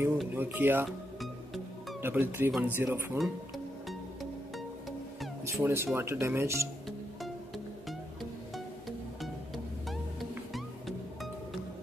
New Nokia 3310 phone. This phone is water damaged.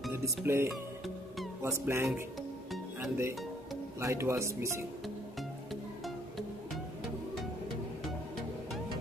The display was blank and the light was missing.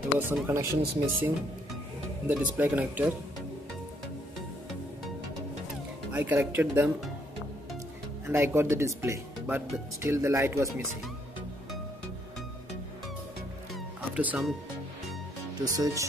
There were some connections missing in the display connector. I corrected them and I got the display but still the light was missing. After some research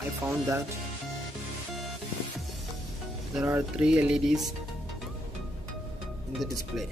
I found that there are three LEDs in the display.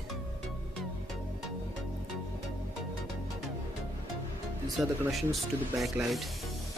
These are the connections to the backlight.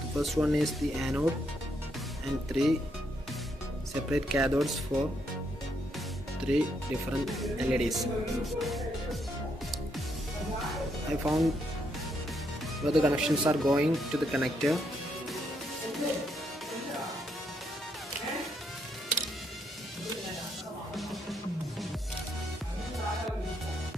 The first one is the anode and three separate cathodes for three different LEDs. I found where the connections are going to the connector.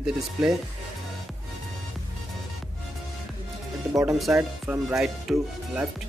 The display at the bottom side from right to left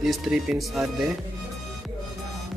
these three pins are the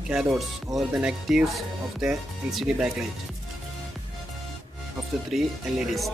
cathodes or the negatives of the LCD backlight of the three LEDs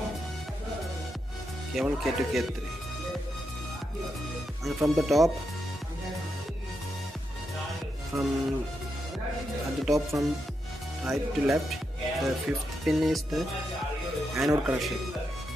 K1, K2, K3 and from the top from at the top from right to left the fifth pin is the anode connection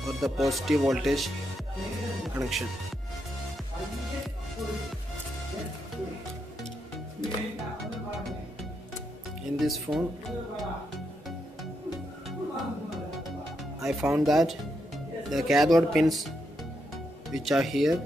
or the positive voltage connection this phone. I found that the cathode pins which are here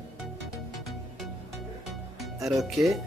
are okay.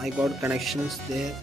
I got connections there.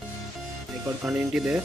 I got continuity there.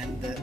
And the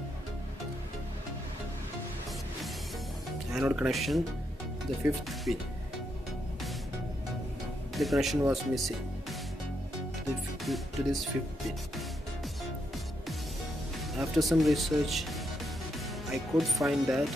anode connection the fifth pin. The connection was missing. To, this fifth pin. After some research I could find that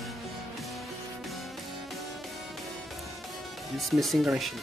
this missing connection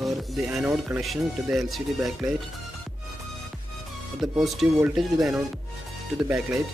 or the anode connection to the LCD backlight or the positive voltage to the anode to the backlight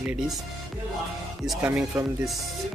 LEDs is coming from this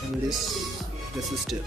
from this resistor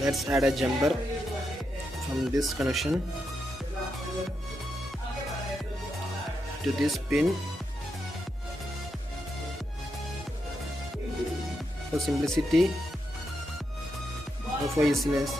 let's add a jumper from this connection to this pin. For simplicity or for easiness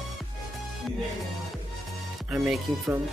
I'm making from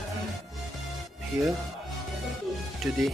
here to the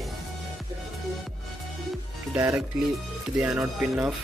to directly to the anode pin of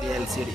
the LCD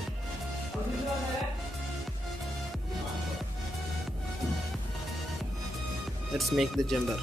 let's make the jumper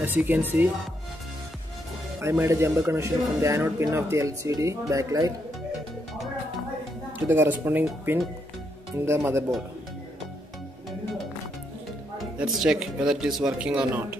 as you can see I made a jumper connection from the anode pin of the LCD backlight to the corresponding pin in the motherboard. Let's check whether it is working or not.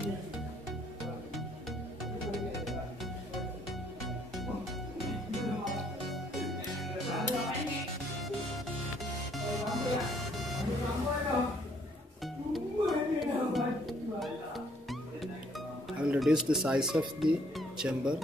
I will reduce the size of the jumper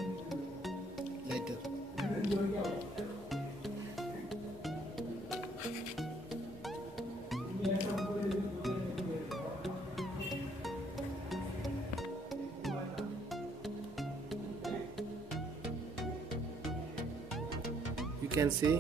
can see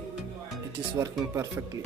it is working perfectly.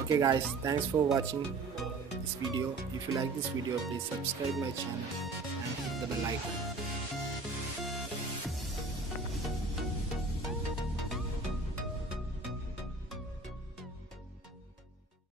okay guys thanks for watching this video if you like this video please subscribe my channel